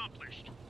accomplished.